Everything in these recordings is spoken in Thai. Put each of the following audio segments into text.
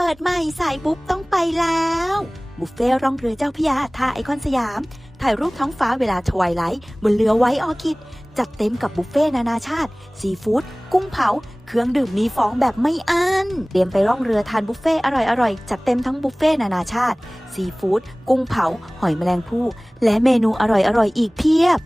เปิดใหม่สายบุ๊บต้องไปแล้ว บุฟเฟ่ร่องเรือเจ้าพยาท่าไอคอนสยาม ถ่ายรูปท้องฟ้าเวลาทวายไลท์บนเรือไว้ออคิด จัดเต็มกับบุฟเฟ่นานาชาติ ซีฟู้ดกุ้งเผา เครื่องดื่มมีฟองแบบไม่อั้นเตรียมไปร่องเรือทานบุฟเฟ่อร่อยๆ จัดเต็มทั้งบุฟเฟ่นานาชาติ ซีฟู้ดกุ้งเผา หอยแมลงภู่และเมนูอร่อยๆอีกเพียบ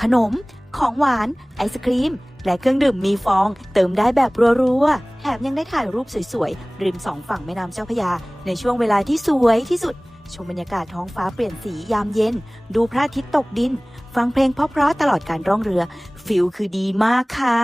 ขนม ของหวาน ไอศครีม และเครื่องดื่มมีฟอง เติมได้แบบรัวๆ แถมยังได้ถ่ายรูปสวยๆ ริมสองฝั่งแม่น้ำเจ้าพยา ในช่วงเวลาที่สวยที่สุด ชมบรรยากาศท้องฟ้าเปลี่ยนสียามเย็น ดูพระอาทิตย์ตกดิน ฟังเพลงเพราะๆตลอดการร่องเรือ ฟิลคือดีมากค่ะ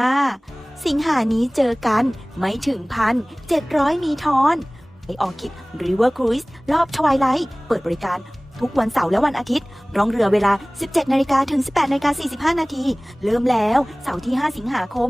สิงหานี้เจอกัน ไม่ถึงพันเจ็ดร้อยมีทอนไปออคิดริเวอร์ครูซรอบทวายไลท์เปิดบริการ ทุกวันเสาร์และวันอาทิตย์ร่องเรือเวลา 17นาฬิกาถึง 18นาฬิกา45นาทีเริ่มแล้วเสาร์ที่ 5 สิงหาคม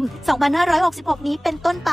2566 นี้เป็นต้นไป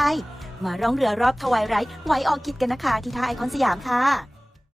มาร่องเรือรอบทวายไรท์ไว้ออกิดกันนะคะที่ท่าไอคอนสยามค่ะ